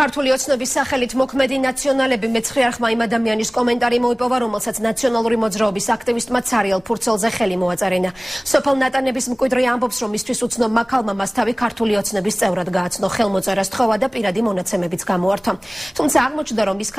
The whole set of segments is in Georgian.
ქართული ოცნების სახელით მოქმედი ნაციონალები მეცხრე არხმა იმ ადამიანის კომენტარი მოიპოვა, რომელსაც ნაციონალური მოძრაობის აქტივისტმა ცარიელ ფურცელზე ხელი მოაწერინა. სოფელ ნატანების მკვიდრი ამბობს, რომ მისთვის უცნო მაქალმა მას თავი ქართული ოცნების წევრად გააცნო, ხელმოწერას თხოვა და პირადი მონაცემებიც გამოართვა. თუმცა აღმოჩნდა, რომ ის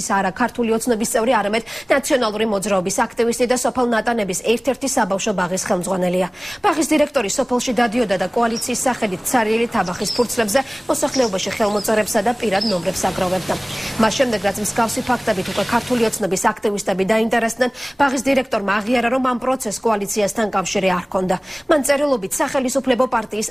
ის არა ქართული ოცნების წევრი, არამედ ნაციონალური მოძრაობის აქტივისტი და სოფელ ნატანების ერთ-ერთი საბავშვო ბაღის ხელმძღვანელია. ბაღის დირექტორი სოფელში დადიოდა და კოალიციის სახელით ცარიელი თაბახის ფურცლებზე მოსახლეობაში ხელმოწერებსა და პირად ნომრებს აგროვებდა. მას შემდეგ რაც მსგავსი ფაქტებით უკვე ქართული ოცნების აქტივისტები დაინტერესდნენ, ბაღის დირექტორმა აღიარა, რომ ამ პროცესს კოალიციასთან კავშირი არ ჰქონდა. მან წერილობით სახელმწიფო პარტიის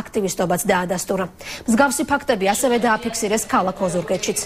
აქტივისტობაც დაადასტურა. მსგავსი ფაქტები ასევე დააფიქსირეს ქალაქ ოზურგეთშიც.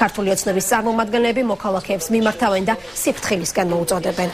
ქართული ოცნების წარმომადგენლები მოქალაქეებს მიმართავენ და სიფრთხილისკენ მოუწოდებენ.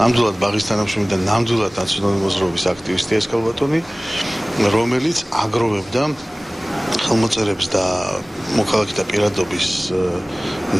ნამდვილად ბაღის თანამშრომელი და ნამდვილად ნაციონალური მოძრაობის აქტივისტი ეს კალბატონი რომელიც აგროვებდა ხელმოწერებს და მოქალაქეთა პირადობის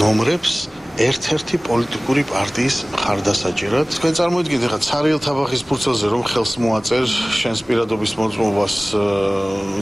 ნომრებს ერთ-ერთი პოლიტიკური პარტიის მხარდასაჭერად. თქვენ წარმოიდგინეთ, ახლა ცარიელ თაბახის ფურცელზე რომ ხელს მოაწერ შენს პირადობის მოწმობას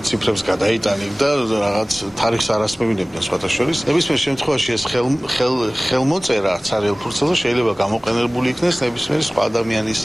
ციფრებს გადაიტანებ და რაღაც თარიღს არასმევინებდნენ სხვათა შორის. ნებისმიერ შემთხვევაში ეს ხელ ხელ ხელმოწერა ცარიელ ფურცელზე შეიძლება გამოყენებული იქნეს ნებისმიერი სხვა ადამიანის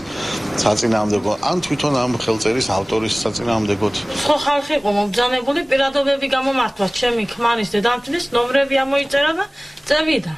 საწინააღმდეგო ან თვითონ ამ ხელწერის ავტორის საწინააღმდეგოდ. ხო ხალხი იყო მომბძანებული პირადობები გამომართვა ჩემი ქმარის დედამთილის ნომრები ამოიწერა და წევიდა.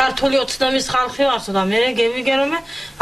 ქართული ოცნების ხალხი ვარსო და მე გევიგე რომ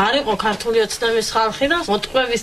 არ იყო ქართული ოცნების ხალხი და მოტყვევის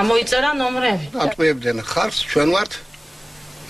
ამოიწერა ნომრები. ატყვევდნენ ხალხს ჩვენ ვართ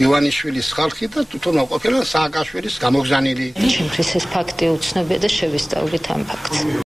ივანიშვილის ხალხი და თვითონ ყოფილა სააკაშვილის გამოგზანილი. ჩემთვის ეს ფაქტი უცნობია და შევისწავლით ამ ფაქტს.